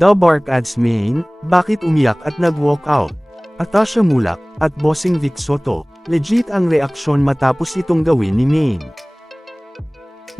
The Bark Ads Main, bakit umiyak at nag-walk out? Atasha Mulak, at Bossing Vic Soto, legit ang reaksyon matapos itong gawin ni Main.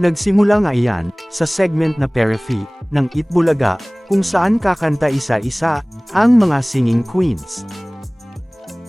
Nagsimula nga iyan, sa segment na Periphy, ng Itbulaga, kung saan kakanta isa-isa, ang mga singing queens.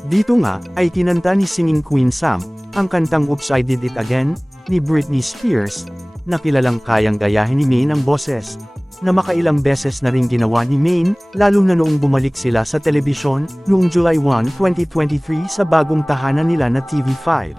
Dito nga, ay kinanta ni singing queen Sam, ang kantang Oops I Did It Again, ni Britney Spears, na kilalang kayang gayahin ni Main ang boses, na makailang beses na rin ginawa ni Main, lalo na noong bumalik sila sa telebisyon, noong July 1, 2023 sa bagong tahanan nila na TV5.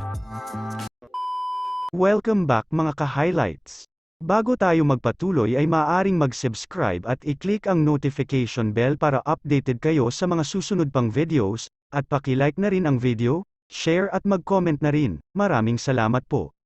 Welcome back mga ka-highlights. Bago tayo magpatuloy ay maaaring mag-subscribe at i-click ang notification bell para updated kayo sa mga susunod pang videos, at paki-like na rin ang video, share at mag-comment na rin. Maraming salamat po.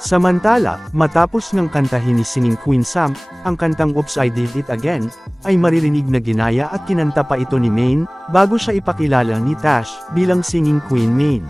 Samantala, matapos ng kantahin ni singing Queen Sam, ang kantang Oops I Did It Again, ay maririnig na ginaya at kinanta pa ito ni Main, bago siya ipakilala ni Tash, bilang singing Queen.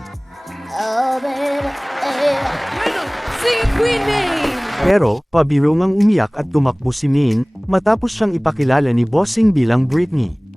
Oh, baby, baby. Sing Queen Main! Pero, pabiro ngang umiyak at tumakbo si Main, matapos siyang ipakilala ni Bossing bilang Britney.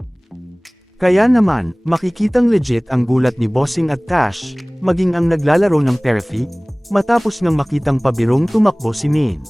Kaya naman, makikitang legit ang gulat ni Bossing at Tash, maging ang naglalaro ng Perfi, matapos ngang makitang pabirong tumakbo si Main.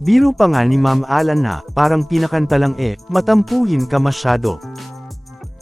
Biro pa nga ni Ma'am Alan na, parang pinakanta lang eh, matampuhin ka masyado.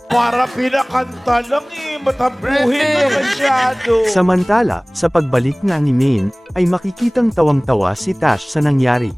Para pinakanta lang eh, matampuhin na masyado. Samantala, sa pagbalik nga ni Main, ay makikitang tawang-tawa si Tash sa nangyari.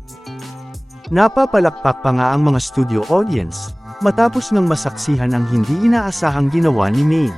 Napapalakpak pa nga ang mga studio audience, matapos ng masaksihan ang hindi inaasahang ginawa ni Main.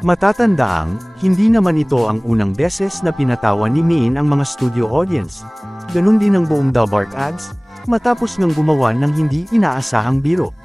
Matatandaang, hindi naman ito ang unang beses na pinatawa ni Main ang mga studio audience. Ganon din ang buong The Bark Ads, matapos ng gumawa ng hindi inaasahang biro.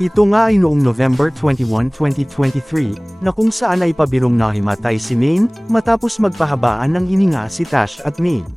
Ito nga ay noong November 21, 2023, na kung saan ay pabirong nahimatay si Main, matapos magpahabaan ng hininga si Tash at Main.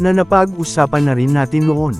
Na napag-usapan na rin natin noon.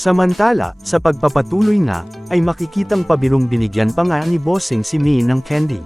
Samantala, sa pagpapatuloy nga, ay makikitang pabirong binigyan pa nga ni Bossing si Main ng candy.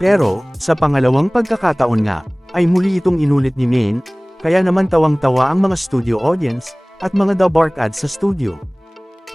Pero, sa pangalawang pagkakataon nga, ay muli itong inulit ni Main, kaya naman tawang-tawa ang mga studio audience, at mga The Bark ads sa studio.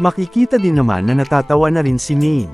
Makikita din naman na natatawa na rin si Main.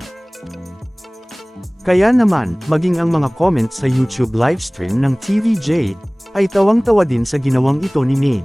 Kaya naman, maging ang mga comments sa YouTube livestream ng TVJ, ay tawang-tawa din sa ginawang ito ni Main.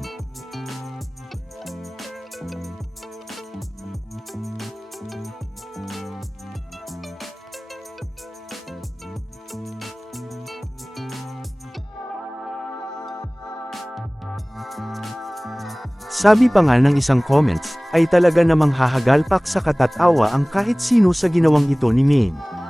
Sabi pa nga ng isang comments, ay talaga namang hahagalpak sa katatawa ang kahit sino sa ginawang ito ni Main.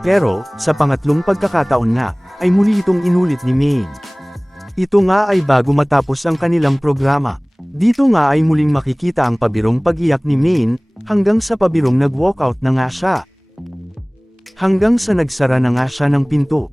Pero, sa pangatlong pagkakataon nga, ay muli itong inulit ni Main. Ito nga ay bago matapos ang kanilang programa. Dito nga ay muling makikita ang pabirong pag-iyak ni Main, hanggang sa pabirong nag-walkout na nga siya. Hanggang sa nagsara na nga siya ng pinto.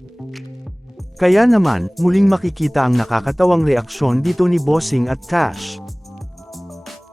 Kaya naman, muling makikita ang nakakatawang reaksyon dito ni Bossing at Tash.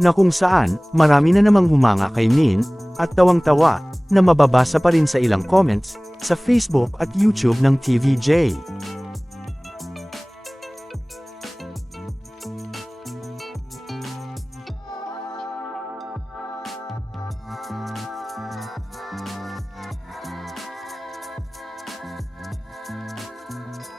Na kung saan, marami na namang humanga kay Min, at tawang-tawa, na mababasa pa rin sa ilang comments, sa Facebook at YouTube ng TVJ.